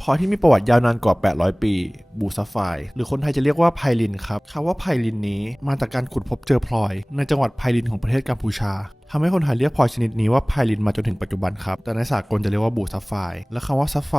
พอที่มีประวัติยาวนานกว่า 800 ปี บูซาไฟหรือคนไทยจะเรียกว่าไพลินครับคำว่าไพลินนี้มาจากการขุดพบเจอพลอย ในจังหวัดไพลินของประเทศกัมพูชา ทำให้คนไทยเรียกพลอยชนิดนี้ว่าไพลินมาจนถึงปัจจุบันครับ แต่ในสากลจะเรียกว่าบูซาไฟ และคำว่าซาไฟ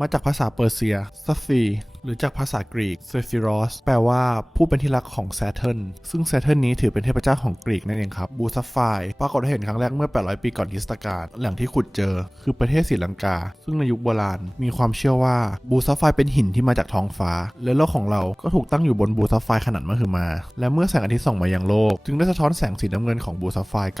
มาจากภาษาเปอร์เซียซัฟฟีหรือจากภาษากรีกเซฟิรอสแปลว่าผู้เป็นที่รักของแซเทิร์นซึ่งแซเทิร์นนี้ถือเป็นเทพเจ้าของกรีกนั่นเองครับบูซาไฟปรากฏให้เห็นครั้งแรกเมื่อ 800 ปีก่อนคริสตกาลแหล่งที่ขุดเจอ คือประเทศศรีลังกา ซึ่งในยุคโบราณ มีความเชื่อว่าบูซาไฟเป็นหินที่มาจากท้องฟ้า และโลกของเราก็ถูกตั้งอยู่บนบูซาไฟขนาดมหึมา และเมื่อแสงอาทิตย์ส่องมายังโลก จึงได้สะท้อนแสงสีน้ำเงินของบูซาไฟก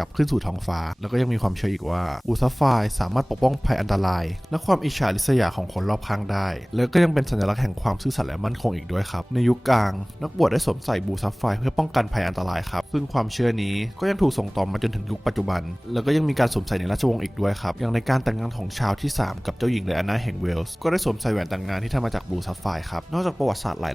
ลับขึ้นสู่ท้องฟ้า แล้วก็ยังมีความเชื่ออีกว่าบูซาฟร์สามารถปกป้องภัยอันตราย และความอิจฉาริษยาของคนรอบข้างได้ แล้วก็ยังเป็นสัญลักษณ์แห่งความซื่อสัตย์และมั่นคงอีกด้วยครับ ในยุคกลาง นักบวชได้สวมใส่บูซาไฟร์เพื่อป้องกันภัยอันตรายครับ ซึ่งความเชื่อนี้ก็ยังถูกส่งต่อมาจนถึงยุคปัจจุบัน แล้วก็ยังมีการสวมใส่ในราชวงศ์อีกด้วยครับ อย่างในการแต่งงานของชาวที่ 3 กับเจ้าหญิงไดอานาแห่งเวลส์ ก็ได้สวมใส่แหวนแต่งงานที่ทำมาจากบูซัฟไฟครับ นอกจากประวัติศาสตร์หลาย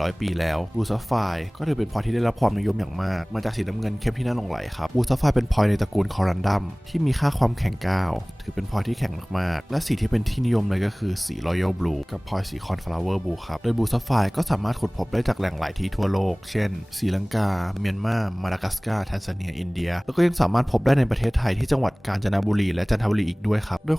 ร้อยปีแล้วบูซัฟไฟก็ถือเป็นพลอยที่ได้รับความนิยมอย่างมาก มาจากสีน้ำเงินเข้มที่น่าหลงไหลครับบูซัฟไฟเป็นพลอยในตระกูลคอรันดัมที่มีค่าความแข็งก้าวถือเป็นพลอยที่แข็งมากๆ และสีที่เป็นที่นิยมเลยก็คือสี Royal Blue กับพลอยสี Cornflower Blue ครับ โดยบลูซัฟไฟก็สามารถขุดพบได้จากแหล่งหลายที่ทั่วโลก เช่นศรีลังกา เมียนมา มาดากัสการ์แทนซาเนีย อินเดีย แล้วก็ยังสามารถพบได้ในประเทศไทยที่จังหวัดกาญจนบุรีและจันทบุรีอีกด้วยครับ ด้วย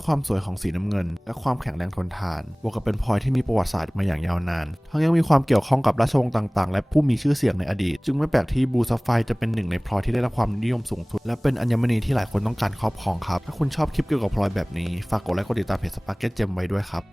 ความสวยของสีน้ำเงิน และความแข็งแรงทนทานบวกกับเป็นพลอยที่มีประวัติศาสตร์มาอย่างยาวนาน ทั้งยังมีความเกี่ยวข้องกับราชวงศ์ต่างๆ และผู้มีชื่อเสียงในอดีต จึงไม่แปลกที่บลูซัฟไฟจะเป็นหนึ่งในพลอยที่ได้รับความนิยมสูงสุด และเป็นอัญมณีที่หลายคนต้องการครอบครองครับ ถ้าคุณชอบคลิปเกี่ยวกับพลอยแบบนี้ ฝากกดไลค์กดติดตามเพจสปาร์เก็ตเจมไว้ด้วยครับ